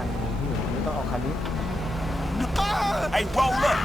คันนี้พี่ไม่ต้องเอาคันนี้ Hey, roll up.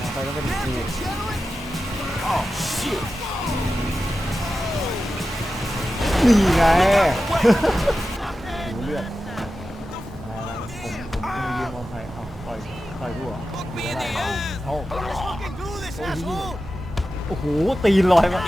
มอไซค์ต้องเป็นกู Oh, shit. นี่ไงหูเลือดอะไรๆผมผมจะมายืนมอไซค์เอาปล่อยปล่อยกูเหรอหรืออะไรเอาโอ้โห ตีนลอยมา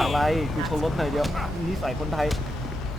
อะไรกูชนรถหน่อยเดียวนี่ใส่คนไทย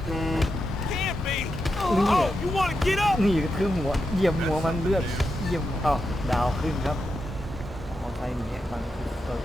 Can't be. Ooh. Oh, you want to get up? นี่คือหัวเหยียบหัวมันเลือดเหยียบอ้าวดาวขึ้นครับมอไซค์หนีมันคือเปิด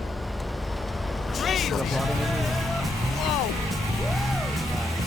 ตัวละครได้ไหมนี่ได้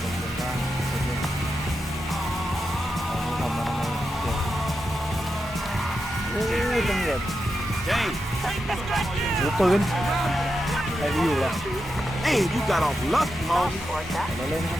กดลงบ้างกดลงเอาไม่ทำมาทำไมเจ็บโอ้ยตำรวจ Dang. หูปืนใครไม่อยู่ล่ะ Hey, you got off lucky, homie. เราเล่นครับ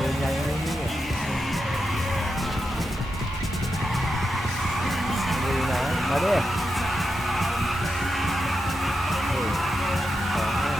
เดินยังไม่นี่อะดูนะมาดิเออสองห้า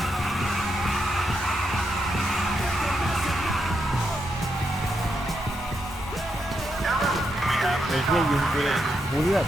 เฮ้ยเที่ยยิงกูเลยหูเลือด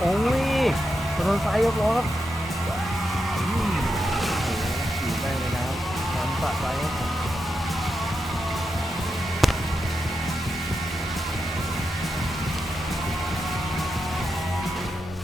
โอ้ยถนนสายยกล้อครับขี่แม่งเลยนะน้ำสะใจครับผม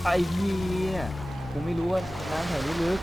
ไอ้เหี้ยกูไม่รู้ว่าน้ำแถวนี้ลึก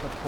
กระโถ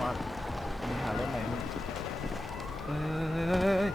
วัดมีหารถไหนมั้ยเฮ้ย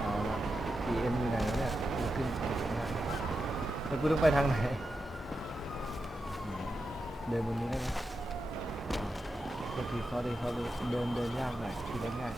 เอาละ PM อยู่ไหนวะเนี่ยกูขึ้นไปไม่ได้ แล้วกูต้องไปทางไหนอืมเดินบนนี้ได้ไหมก็คือเขาดีเขาดีเดินเดินยากหน่อยขี่ได้ง่าย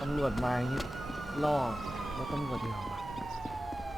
ตำรวจมาอย่างนี้ล่อแล้วตำรวจดีกว่าวะ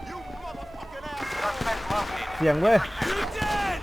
You motherfucking ass. เสียงเว้ย You dead.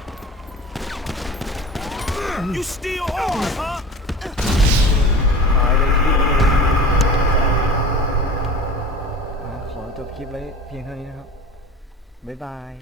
You still hard, huh? หายเลยคลิปเลยอะขอจบคลิปไว้เพียงเท่านี้นะครับ บ๊ายบาย